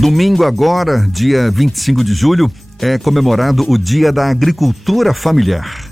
Domingo agora, dia 25 de julho, é comemorado o Dia da Agricultura Familiar.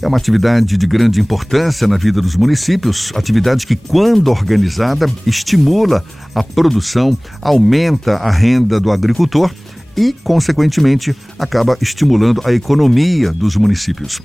É uma atividade de grande importância na vida dos municípios, atividade que, quando organizada, estimula a produção, aumenta a renda do agricultor e, consequentemente, acaba estimulando a economia dos municípios.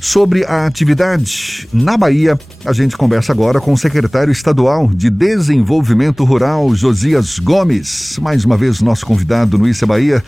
Sobre a atividade na Bahia, a gente conversa agora com o secretário estadual de Desenvolvimento Rural, Josias Gomes. Mais uma vez, nosso convidado no Issa Bahia.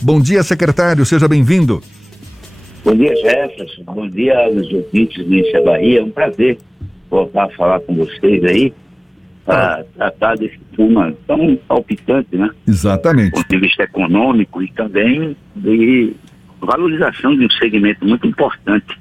Bom dia, secretário, seja bem-vindo. Bom dia, Jefferson. Bom dia aos ouvintes do Issa Bahia. É um prazer voltar a falar com vocês aí para tratar desse tema tão palpitante, né? Exatamente. Do ponto de vista econômico e também de valorização de um segmento muito importante,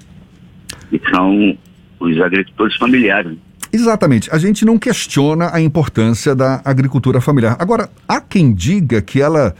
que são os agricultores familiares. Exatamente. A gente não questiona a importância da agricultura familiar. Agora, há quem diga que ela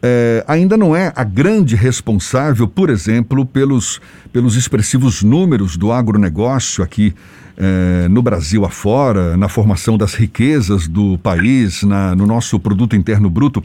é, ainda não é a grande responsável, por exemplo, pelos, pelos expressivos números do agronegócio aqui é, no Brasil afora, na formação das riquezas do país, na, no nosso produto interno bruto.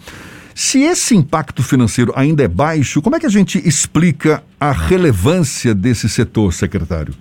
Se esse impacto financeiro ainda é baixo, como é que a gente explica a relevância desse setor, secretário?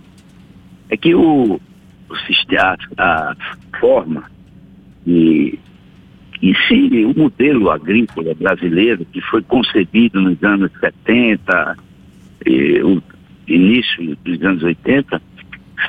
É que o, o sistema, a forma e, e se o modelo agrícola brasileiro que foi concebido nos anos 70, e, o início dos anos 80,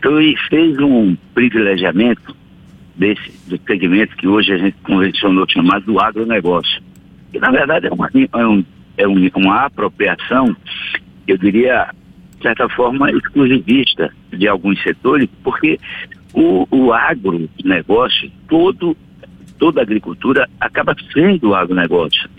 foi, fez um privilegiamento desse do segmento que hoje a gente convencionou chamar do agronegócio que na verdade é uma, é, um, é um, uma apropriação, eu diria, de certa forma, exclusivista de alguns setores, porque o, o agronegócio, todo, toda a agricultura acaba sendo agronegócio.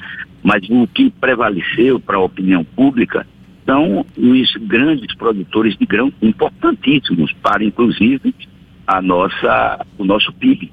Mas o que prevaleceu para a opinião pública são os grandes produtores de grão importantíssimos para, inclusive, a nossa, o nosso PIB.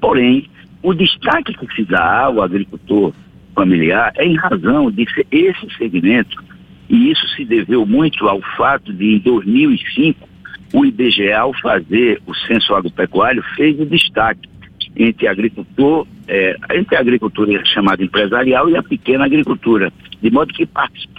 Porém, o destaque que se dá ao agricultor familiar é em razão de esse segmento, e isso se deveu muito ao fato de, em 2005, o IBGE, ao fazer o censo agropecuário, fez o destaque entre agricultor, é, entre a agricultura chamada empresarial e a pequena agricultura. De modo que,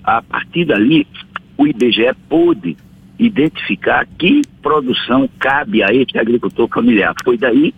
a partir dali, o IBGE pôde identificar que produção cabe a esse agricultor familiar. Foi daí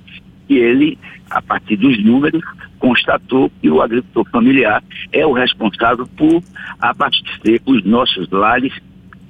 que ele, a partir dos números, constatou que o agricultor familiar é o responsável por abastecer os nossos lares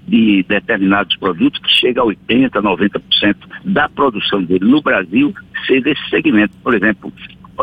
de determinados produtos que chega a 80%, 90% da produção dele no Brasil ser desse segmento. Por exemplo,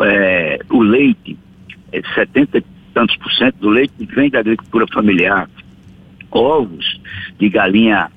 é, o leite, é 70 e tantos por cento do leite vem da agricultura familiar. Ovos de galinha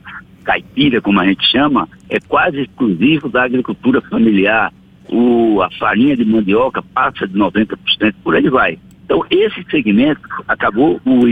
caipira, como a gente chama, é quase exclusivo da agricultura familiar o, a farinha de mandioca passa de 90%, por aí vai. Então, esse segmento acabou o,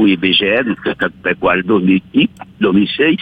o IBGE, no Mercado Pecuário 2005, 2006,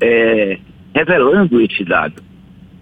é, revelando esse dado.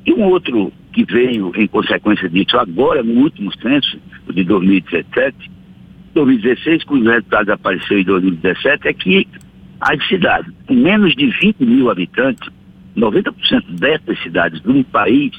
E um outro que veio em consequência disso agora, no último censo, de 2017, 2016, quando os resultados apareceram em 2017, é que as cidades com menos de 20 mil habitantes, 90% dessas cidades do país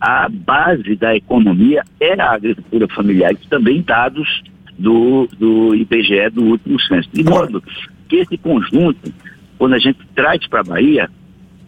a base da economia é a agricultura familiar, e também dados do, do IBGE do último censo. De modo que esse conjunto, quando a gente traz para a Bahia,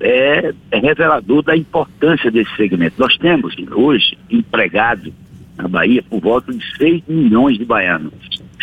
é, é, revelador da importância desse segmento. Nós temos hoje empregados na Bahia por volta de 6 milhões de baianos,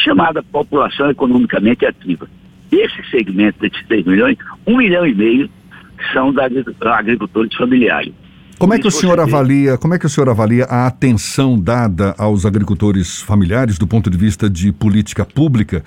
chamada população economicamente ativa. Esse segmento desses 6 milhões, 1 milhão e meio são da agricultores familiares. Como é que o senhor avalia, como é que o senhor avalia a atenção dada aos agricultores familiares do ponto de vista de política pública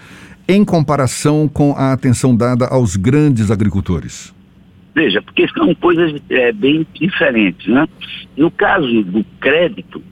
em comparação com a atenção dada aos grandes agricultores? Veja, porque são coisas é, bem diferentes, né? No caso do crédito,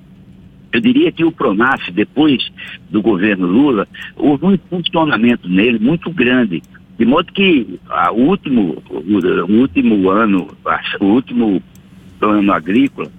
eu diria que o Pronaf, depois do governo Lula, houve um funcionamento nele muito grande. De modo que a último, o, último ano, o último plano agrícola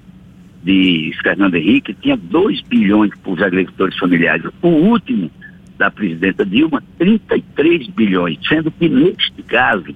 de Fernando Henrique tinha 2 bilhões para os agricultores familiares. O último, da presidenta Dilma, 33 bilhões, sendo que neste caso,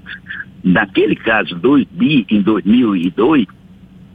naquele caso, 2 bi em 2002,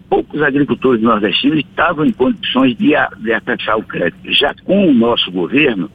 poucos agricultores nordestinos estavam em condições de, de acessar o crédito. Já com o nosso governo,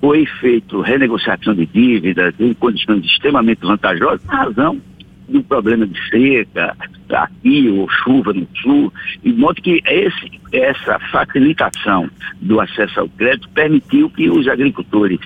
foi feito renegociação de dívidas em condições extremamente vantajosas, por razão do problema de seca aqui ou chuva no sul, de modo que esse, essa facilitação do acesso ao crédito permitiu que os agricultores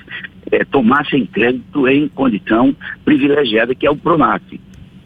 eh, tomassem crédito em condição privilegiada, que é o Pronaf.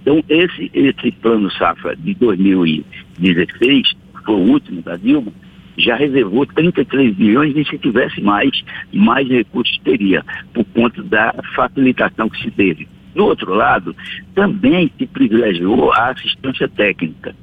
Então, esse, esse plano safra de 2016, foi o último da Dilma, já reservou 33 bilhões e se tivesse mais, mais recursos teria, por conta da facilitação que se teve. Do outro lado, também se privilegiou a assistência técnica,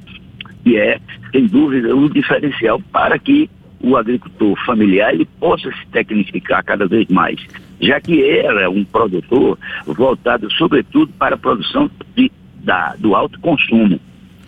que é, sem dúvida, o um diferencial para que o agricultor familiar ele possa se tecnificar cada vez mais, já que era um produtor voltado sobretudo para a produção de, da, do alto consumo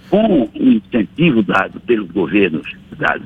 com o incentivo dado pelos governos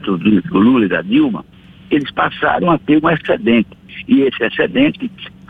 do, do Lula e da Dilma, eles passaram a ter um excedente. E esse excedente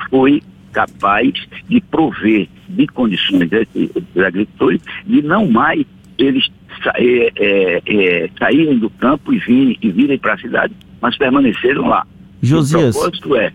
foi capaz de prover de condições dos agricultores de não mais eles é, é, é, saírem do campo e virem, e virem para a cidade, mas permaneceram lá. Josias. O propósito é,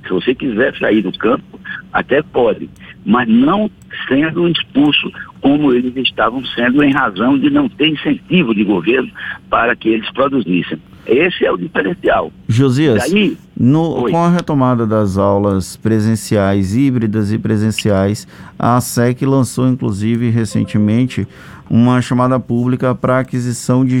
se você quiser sair do campo, até pode, mas não sendo expulso como eles estavam sendo em razão de não ter incentivo de governo para que eles produzissem. Esse é o diferencial. Josias, Daí, no, com a retomada das aulas presenciais, híbridas e presenciais, a SEC lançou inclusive recentemente uma chamada pública para aquisição de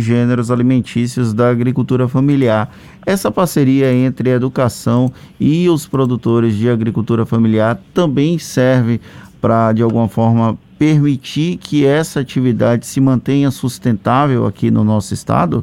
gêneros alimentícios da agricultura familiar. Essa parceria entre a educação e os produtores de agricultura familiar também serve para, de alguma forma, permitir que essa atividade se mantenha sustentável aqui no nosso estado?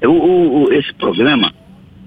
O, o, esse programa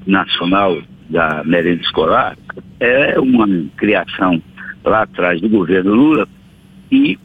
nacional da merenda escolar é uma criação lá atrás do governo Lula e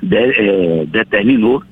de, é, determinou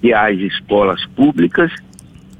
que as escolas públicas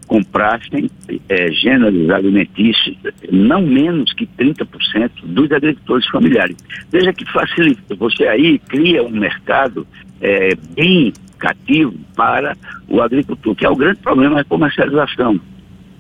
comprassem é, gêneros alimentícios não menos que 30% dos agricultores familiares. Veja que facilita. Você aí cria um mercado é, bem cativo para o agricultor, que é o grande problema da comercialização.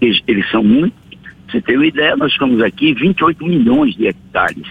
Eles, eles são muitos. Você tem uma ideia, nós estamos aqui 28 milhões de hectares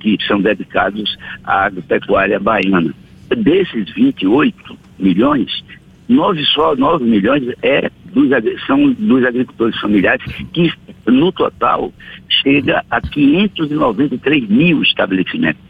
que são dedicados à agropecuária baiana. Desses 28 milhões, 9 só, 9 milhões é dos, são dos agricultores familiares, que no total chega a 593 mil estabelecimentos,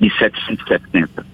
de 770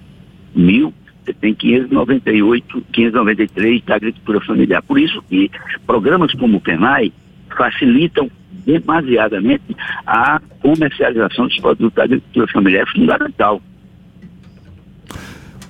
mil, você tem 598, 593 da agricultura familiar. Por isso que programas como o PENAI facilitam demasiadamente a comercialização dos produtos da agricultura familiar, é fundamental.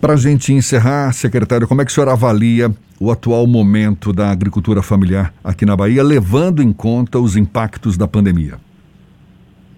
Para a gente encerrar, secretário, como é que o senhor avalia o atual momento da agricultura familiar aqui na Bahia, levando em conta os impactos da pandemia?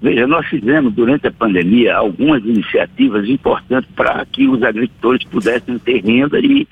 Veja, nós fizemos durante a pandemia algumas iniciativas importantes para que os agricultores pudessem ter renda e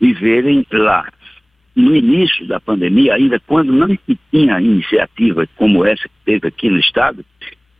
viverem lá. No início da pandemia, ainda quando não se tinha iniciativa como essa que teve aqui no estado,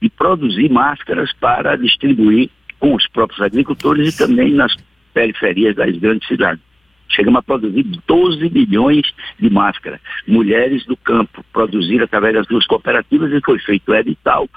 de produzir máscaras para distribuir com os próprios agricultores e também nas periferias das grandes cidades. Chegamos a produzir 12 milhões de máscaras. Mulheres do campo produziram através das duas cooperativas e foi feito o edital.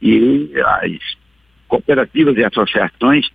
E as cooperativas e associações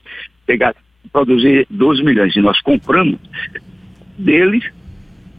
pegaram, produzir 12 milhões. E nós compramos deles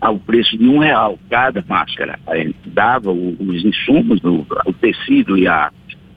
ao preço de um real cada máscara. Aí dava o, os insumos, o tecido e, a,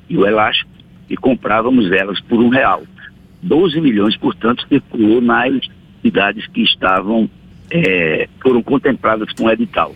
e o elástico e comprávamos elas por um real. 12 milhões, portanto, circulou nas cidades que estavam, é, foram contempladas com o edital.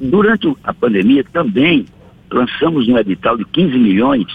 Durante a pandemia também lançamos um edital de 15 milhões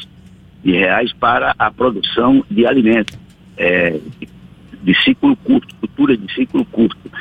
de reais para a produção de alimentos é, de ciclo curto, cultura de ciclo curto.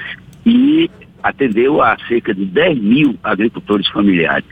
E atendeu a cerca de 10 mil agricultores familiares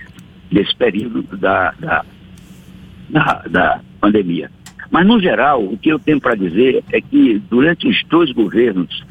nesse período da, da, da, da pandemia. Mas, no geral, o que eu tenho para dizer é que durante os dois governos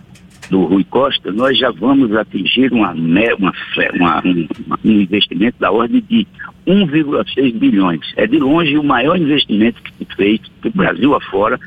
do Rui Costa, nós já vamos atingir uma, uma, uma, um, investimento da ordem de 1,6 bilhões. É de longe o maior investimento que se fez do Brasil afora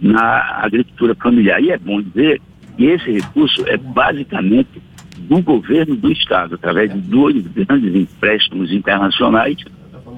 na agricultura familiar. E é bom dizer E esse recurso é basicamente do governo do Estado, através de dois grandes empréstimos internacionais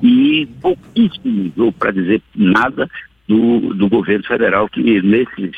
e pouquíssimos, ou para dizer nada, do, do governo federal, que nesses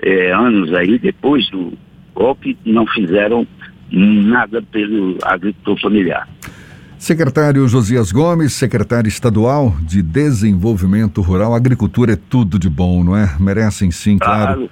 é, anos aí, depois do golpe, não fizeram nada pelo agricultor familiar. Secretário Josias Gomes, secretário estadual de Desenvolvimento Rural, agricultura é tudo de bom, não é? Merecem sim, claro. claro.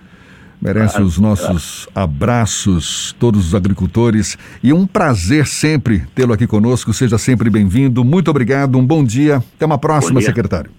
Merecem claro, os nossos claro. abraços, todos os agricultores. E um prazer sempre tê-lo aqui conosco. Seja sempre bem-vindo. Muito obrigado, um bom dia. Até uma próxima, secretário.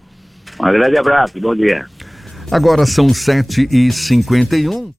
Um grande abraço, bom dia. Agora são 7h51.